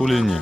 хулі ні.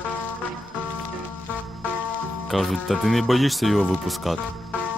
Кажуть, та ти не боїшся його випускати.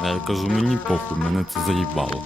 А я кажу, мені похуй, мене це заїбало.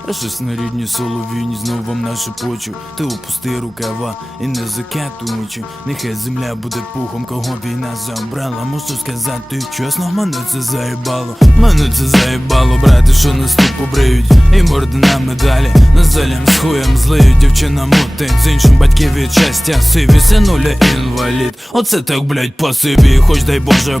Щось на рідній соловіні знов вам нашепочу. Ти опусти рукава і не закатуй очі Нехай земля буде пухом, кого війна забрала. Можу сказати чесно, мене це заїбало. Мене це заїбало, брати, що нас тут побриють. І морди на медалі На залям з хуєм злиють. Дівчина мутить з іншим батьків від щастя Сиві. Синуля інвалід. Оце так, блять, по собі. Хоч дай Боже,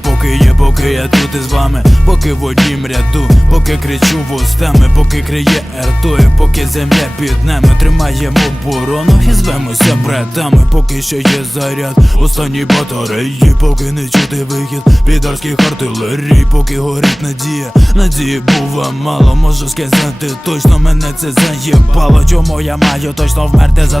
поки є, поки я тут із вами. Поки в однім ряду, поки кричу вустами, поки криє ертою, поки земля під нами тримаємо оборону. І звемося братами, поки що є заряд. Останній батареї, поки не чути вихід. Підарських артилерій, поки горить надія, надії бува мало, можу сказати точно мене це заєбало. Чому я маю точно вмерти за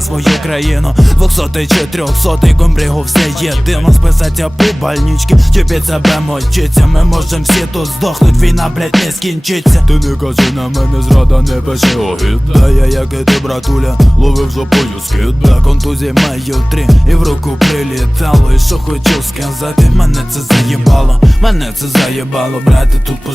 свою країну? Двохсотий чи трьохсотий комбригу все єдино Списаться по больнички, чи під себе мочиться. Ми можем всі тут здохнуть, війна, блять, не скінчиться. Ти не кажи на мене зрада, не пиши огид Да я як і ти, братуля, ловив жопою скид. Да контузії маю три, і в руку прилітало. І що хочу сказати, мене це заєбало Мене це заєбало, брате, тупо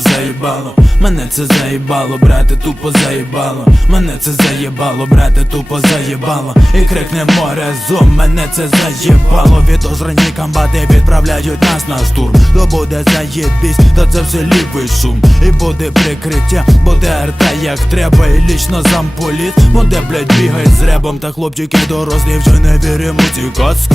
заєбало Мене це заєбало, брате, тупо заєбало Мене це заєбало, брате, тупо заєбало І крикнемо разом, мене це заєбало Від озрані комбати відправляють нас на штурм. То буде заєбісь, та це все лівий шум. І буде прикриття, буде арта як треба І лічно замполіт. Буде, блять, бігать з ребом Та хлопчики дорослі вже не віримо. Ці казки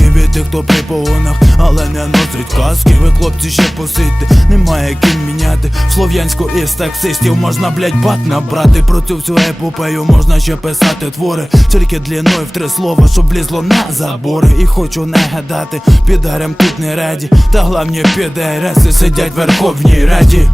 Від тих, хто при погонах, але не носить каски. Ви хлопці ще посидьте, немає ким міняти. В Слов'янську із таксистів можна, блять, бат набрати. Про цю всю епопею можна ще писати твори. Тільки дліною в три слова, щоб влізло на забори. І хочу нагадати, підарям тут не раді Та главні підареси сидять в Верховній Раді.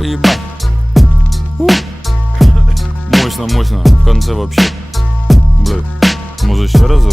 Уебать. Мощно, мощно. В конце вообще. Блядь. может еще разок?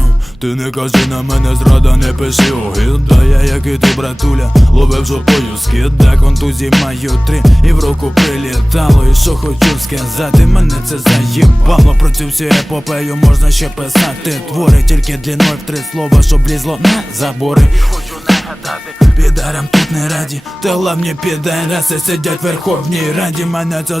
Ти не кажи на мене зрада, не пиши огид Да я як і ти, братуля, ловив жопою скид. Да контузії маю три, і в руку прилітало. І що хочу сказати, мене це заїбало. Про цю всю епопею можна ще писати. Твори тільки дліною в три слова, щоб лізло на забори. Хочу нагадати, підарам тут не раді. Та главні підараси сидять в Верховній Раді. Мене це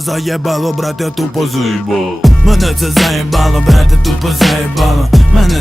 заєбало, брате, тупо заїбало. Мене це заєбало, брате, тупо заєбало. Мене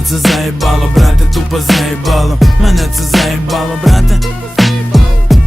це заїбало, брате, тупо заїбало, Мене це заїбало, брате.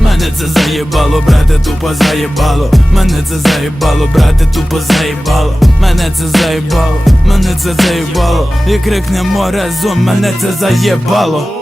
Мене це заїбало, брате, тупо заїбало, Мене це заїбало, брате, тупо заїбало, Мене це заїбало, мене це заїбало, І крикнемо разом, мене це заєбало